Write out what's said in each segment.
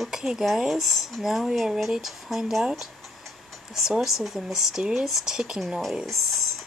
Okay guys, now we are ready to find out the source of the mysterious ticking noise.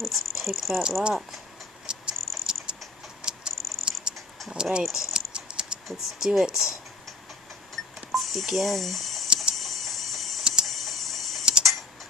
Let's pick that lock. Alright, let's do it. Let's begin.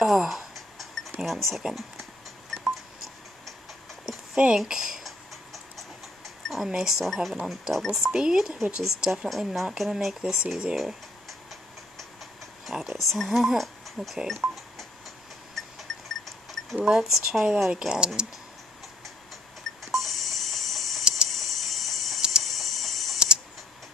Oh, hang on a second. I think I may still have it on double speed, which is definitely not going to make this easier. Yeah, it is. okay. Let's try that again.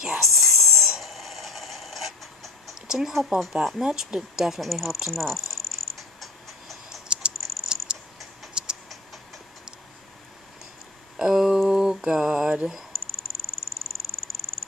Yes! It didn't help all that much, but it definitely helped enough. Oh god.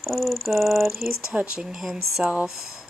Oh god, he's touching himself.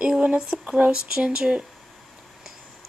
Ew, and it's a gross ginger.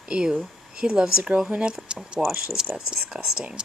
Ew, he loves a girl who never washes. That's disgusting.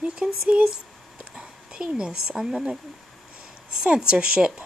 You can see his penis. I'm gonna. Censorship.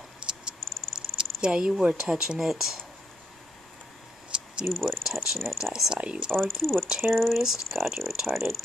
Yeah, you were touching it. You were touching it. I saw you. Are you a terrorist? God, you're retarded.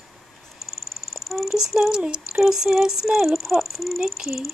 I'm just lonely. Girls say I smell apart from Nikki.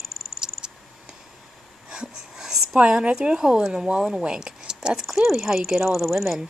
Spy on her through a hole in the wall and wank. That's clearly how you get all the women.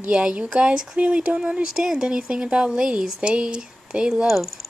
Yeah, you guys clearly don't understand anything about ladies. They they love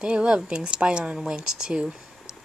they love being spied on and wanked too.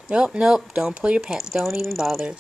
Nope, nope, don't pull your pants. Don't even bother.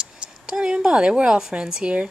Don't even bother. We're all friends here.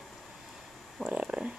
Whatever.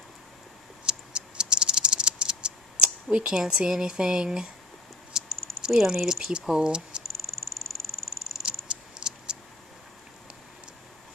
We can't see anything. We don't need a peephole.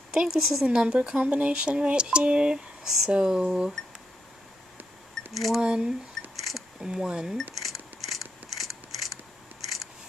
I think this is a number combination right here. So, one, one,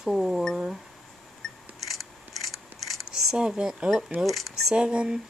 four, seven, oh, nope, seven,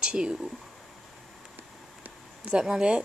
two. Is that not it?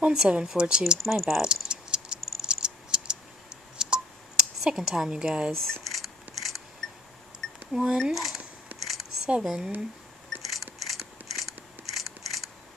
1742, my bad. Second time, you guys. One, seven,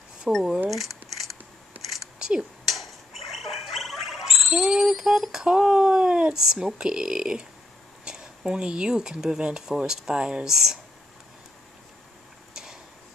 four, two. Yay, we got a card! Smoky. Only you can prevent forest fires.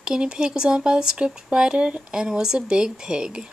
Guinea Pig was owned by the script writer and was a big pig.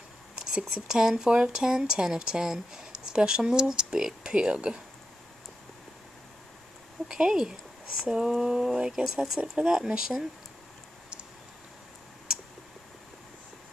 6 of 10, 4 of 10, 10 of 10. Special move, Big Pig. Okay, so I guess that's it for that mission.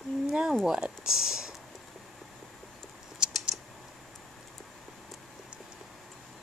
Now what?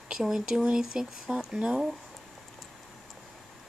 Can we do anything fun? No?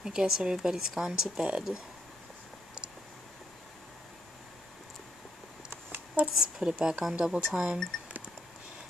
I guess everybody's gone to bed. Let's put it back on double time.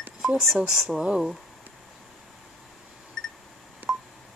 I feel so slow.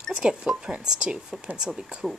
Let's get footprints too. Footprints will be cool.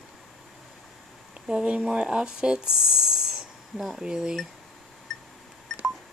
Do we have any more outfits? Not really.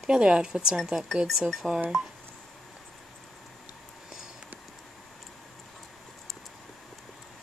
The other outfits aren't that good so far.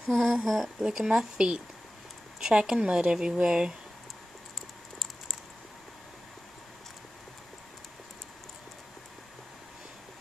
Look at my feet. Tracking mud everywhere.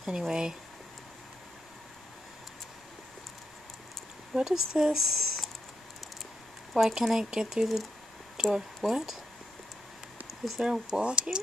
Anyway. What is this? Why can't I get through the door? What? Is there a wall here?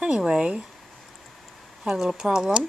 Anyway, had a little problem.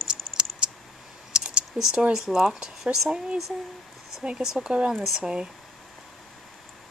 This door is locked for some reason, so I guess we'll go around this way.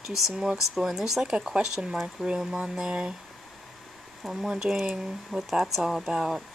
Do some more exploring. There's like a question mark room on there. I'm wondering what that's all about. Do do do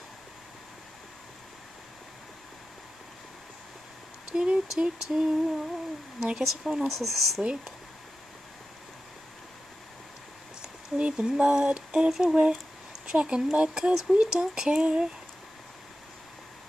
do. I guess everyone else is asleep. Leaving mud everywhere. Tracking mud cause we don't care.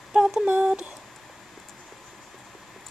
About the mud.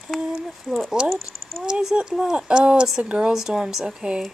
And the floor. What? Why is it locked? Oh, it's the girls' dorms. Okay.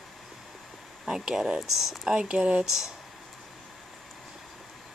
I get it. I get it.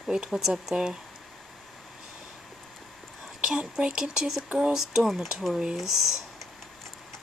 Wait, what's up there? Can't break into the girls' dormitories.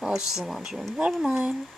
Oh, it's just a laundry room. Never mind.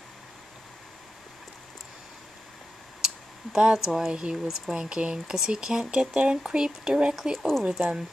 That's why he was wanking, because he can't get there and creep directly over them.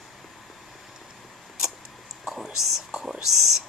Of course, of course.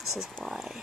This is why.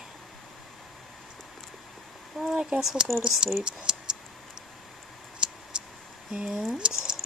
Well, I guess we'll go to sleep. And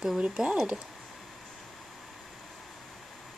go to bed.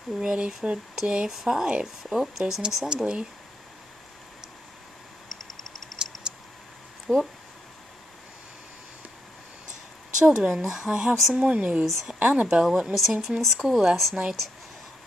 Ready for day five. Oh, there's an assembly. Whoop. Children, I have some more news. Annabelle went missing from the school last night.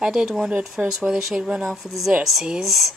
I did wonder at first whether she had run off with Xerxes,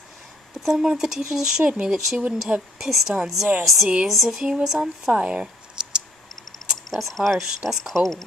but then one of the teachers assured me that she wouldn't have pissed on Xerxes if he was on fire. That's harsh. That's cold.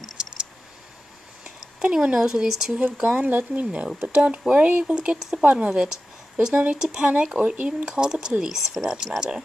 If anyone knows where these two have gone, let me know. But don't worry, we'll get to the bottom of it. There's no need to panic or even call the police, for that matter.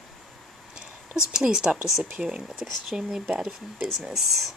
Just please stop disappearing. That's extremely bad for business.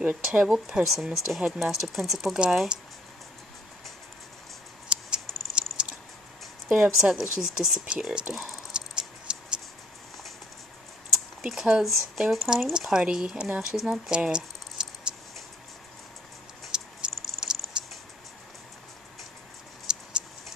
You're a terrible person, Mr. Headmaster Principal Guy. They're upset that she's disappeared. Because they were planning the party and now she's not there.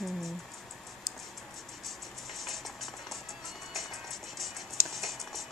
Hmm.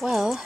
Well,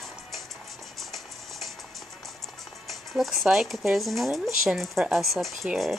looks like there's another mission for us up here.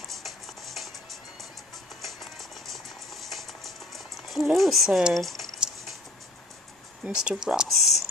Hello, sir. Mr. Ross.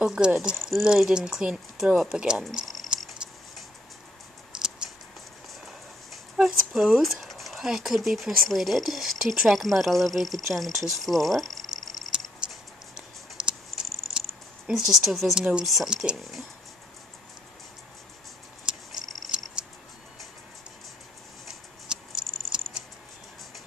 Oh good, Lily didn't clean throw up again. Suppose I could be persuaded to track mud all over the janitor's floor. Mr. Stouffer's knows something.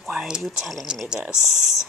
Why are you telling me this?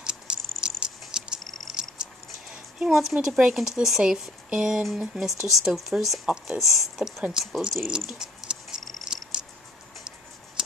He wants me to break into the safe in Mr. Stouffer's office, the principal dude.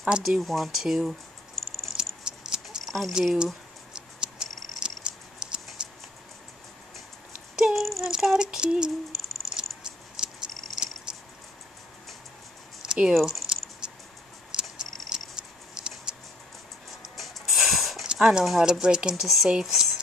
I do want to. I do. Ding, I got a key. Ew. I know how to break into safes.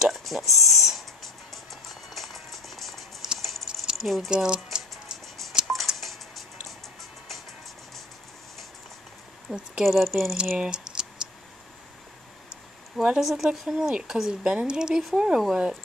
Darkness. Here we go. Let's get up in here. Why does it look familiar? Because it's been in here before or what?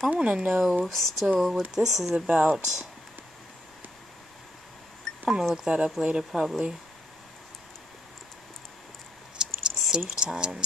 I want to know still what this is about. I'm going to look that up later probably. Safe time.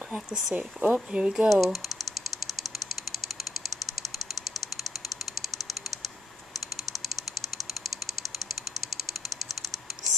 Crack the safe. Oh, here we go.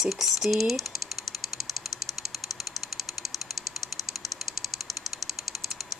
60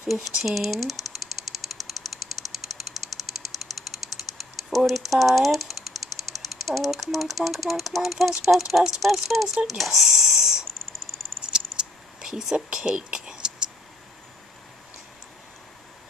15 45 oh come on come on come on come on fast fast fast fast faster yes. Piece of cake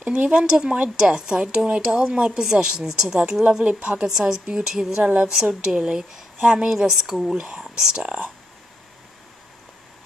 in the event of my death, I donate all my possessions to that lovely pocket-sized beauty that I love so dearly, Hammy the school hamster.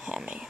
Hammy.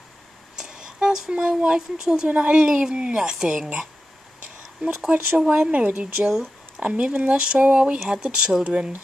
As for my wife and children, I leave nothing. I'm not quite sure why I married you, Jill. I'm even less sure why we had the children.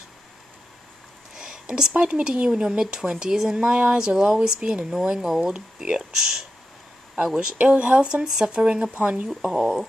And despite meeting you in your mid-twenties, in my eyes you'll always be an annoying old bitch. I wish ill health and suffering upon you all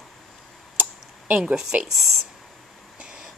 angry face.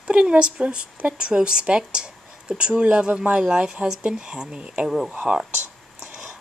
But in retrospect, the true love of my life has been Hammy Arrowheart.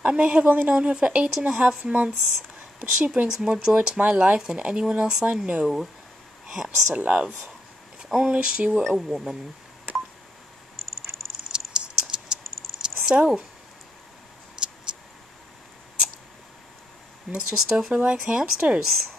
I may have only known her for eight and a half months, but she brings more joy to my life than anyone else I know. Hamster love. If only she were a woman. So, Mr. Stouffer likes hamsters.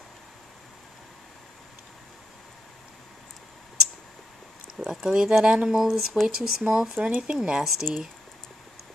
Luckily that animal is way too small for anything nasty.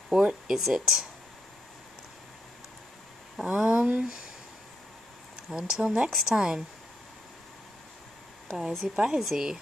Or is it? Um, until next time. Bye-zy, bye-zy.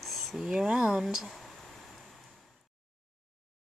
See you around.